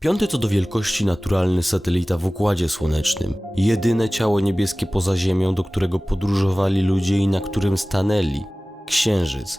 Piąty co do wielkości naturalny satelita w Układzie Słonecznym. Jedyne ciało niebieskie poza Ziemią, do którego podróżowali ludzie i na którym stanęli. Księżyc.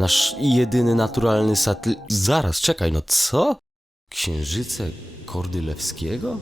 Nasz jedyny naturalny satelit... Zaraz, czekaj, no co? Księżyce Kordylewskiego?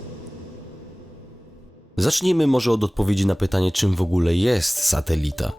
Zacznijmy może od odpowiedzi na pytanie, czym w ogóle jest satelita.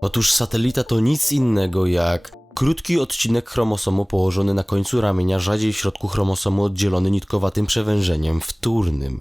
Otóż satelita to nic innego jak krótki odcinek chromosomu położony na końcu ramienia, rzadziej w środku chromosomu oddzielony nitkowatym przewężeniem wtórnym.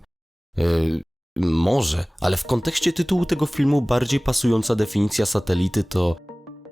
Yy, może, ale w kontekście tytułu tego filmu bardziej pasująca definicja satelity to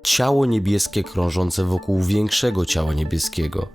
ciało niebieskie krążące wokół większego ciała niebieskiego.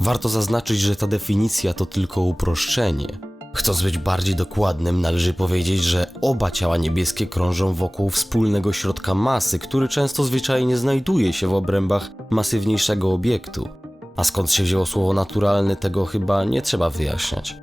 Warto zaznaczyć, że ta definicja to tylko uproszczenie. Chcąc być bardziej dokładnym, należy powiedzieć, że oba ciała niebieskie krążą wokół wspólnego środka masy, który często zwyczajnie znajduje się w obrębach masywniejszego obiektu. A skąd się wzięło słowo naturalny, tego chyba nie trzeba wyjaśniać.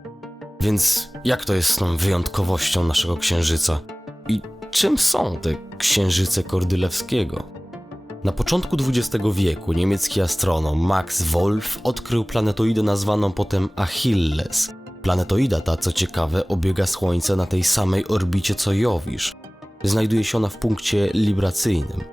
Więc jak to jest z tą wyjątkowością naszego księżyca? I czym są te księżyce Kordylewskiego? Na początku XX wieku niemiecki astronom Max Wolf odkrył planetoidę nazwaną potem Achilles. Planetoida ta, co ciekawe, obiega Słońce na tej samej orbicie co Jowisz. Znajduje się ona w punkcie libracyjnym.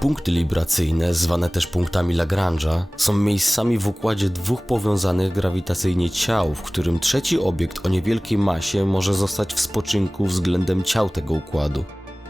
Punkty libracyjne, zwane też punktami Lagrange'a, są miejscami w układzie dwóch powiązanych grawitacyjnie ciał, w którym trzeci obiekt o niewielkiej masie może zostać w spoczynku względem ciał tego układu.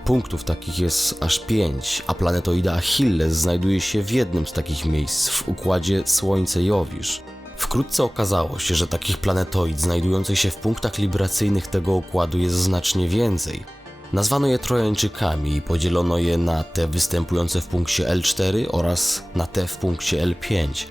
Punktów takich jest aż pięć, a planetoida Achilles znajduje się w jednym z takich miejsc w układzie Słońce-Jowisz. Wkrótce okazało się, że takich planetoid znajdujących się w punktach libracyjnych tego układu jest znacznie więcej. Nazwano je Trojańczykami i podzielono je na te występujące w punkcie L4 oraz na te w punkcie L5.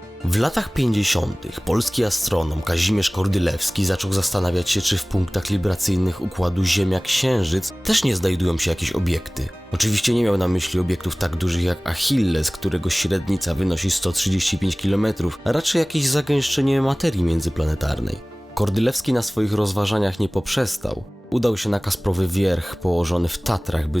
W latach 50. polski astronom Kazimierz Kordylewski zaczął zastanawiać się, czy w punktach libracyjnych układu Ziemia-Księżyc też nie znajdują się jakieś obiekty. Oczywiście nie miał na myśli obiektów tak dużych jak Achilles, którego średnica wynosi 135 km, a raczej jakieś zagęszczenie materii międzyplanetarnej. Kordylewski na swoich rozważaniach nie poprzestał. Udał się na Kasprowy Wierch położony w Tatrach, by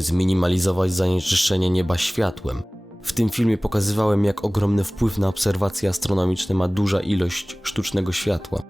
zminimalizować zanieczyszczenie nieba światłem. W tym filmie pokazywałem, jak ogromny wpływ na obserwacje astronomiczne ma duża ilość sztucznego światła.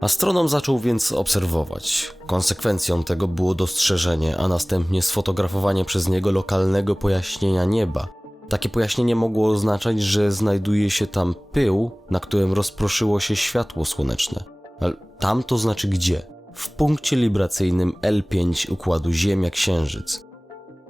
Astronom zaczął więc obserwować. Konsekwencją tego było dostrzeżenie, a następnie sfotografowanie przez niego lokalnego pojaśnienia nieba. Takie pojaśnienie mogło oznaczać, że znajduje się tam pył, na którym rozproszyło się światło słoneczne. Ale tam to znaczy gdzie? W punkcie libracyjnym L5 układu Ziemia-Księżyc.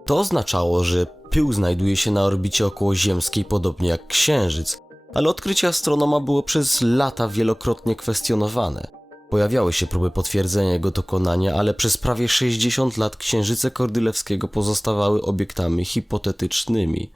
To oznaczało, że pył znajduje się na orbicie okołoziemskiej podobnie jak Księżyc, ale odkrycie astronoma było przez lata wielokrotnie kwestionowane. Pojawiały się próby potwierdzenia jego dokonania, ale przez prawie 60 lat księżyce Kordylewskiego pozostawały obiektami hipotetycznymi.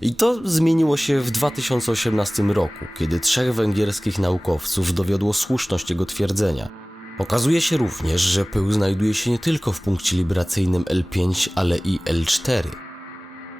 I to zmieniło się w 2018 roku, kiedy trzech węgierskich naukowców dowiodło słuszność jego twierdzenia. Okazuje się również, że pył znajduje się nie tylko w punkcie libracyjnym L5, ale i L4.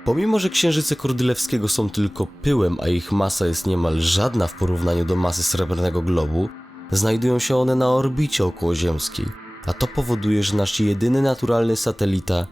Pomimo, że księżyce Kordylewskiego są tylko pyłem, a ich masa jest niemal żadna w porównaniu do masy srebrnego globu, znajdują się one na orbicie okołoziemskiej, a to powoduje, że nasz jedyny naturalny satelita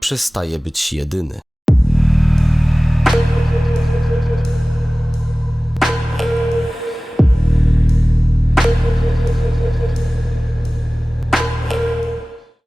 przestaje być jedyny.